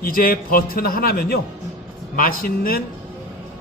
이제 버튼 하나면요. 맛있는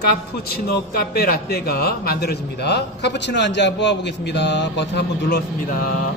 카푸치노 카페 라떼가 만들어집니다. 카푸치노 한 잔 뽑아보겠습니다. 버튼 한번 눌렀습니다.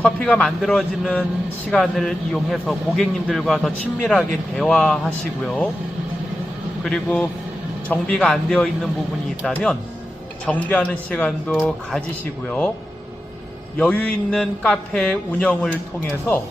커피가 만들어지는 시간을 이용해서 고객님들과 더 친밀하게 대화하시고요. 그리고 정비가 안 되어 있는 부분이 있다면 정비하는 시간도 가지시고요. 여유 있는 카페 운영을 통해서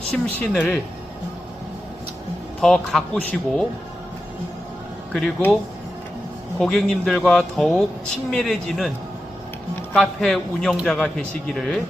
심신을 더 가꾸시고 그리고 고객님들과 더욱 친밀해지는 카페 운영자가 되시기를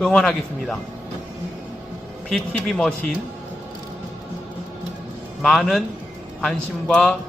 응원하겠습니다. BTV 머신 많은 관심과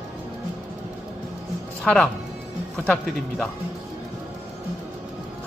사랑 부탁드립니다.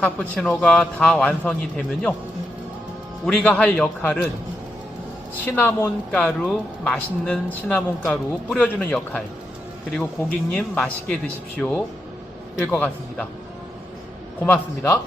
카푸치노가 다 완성이 되면요. 우리가 할 역할은 시나몬 가루, 맛있는 시나몬 가루 뿌려주는 역할, 그리고 고객님 맛있게 드십시오. 일 것 같습니다. 고맙습니다.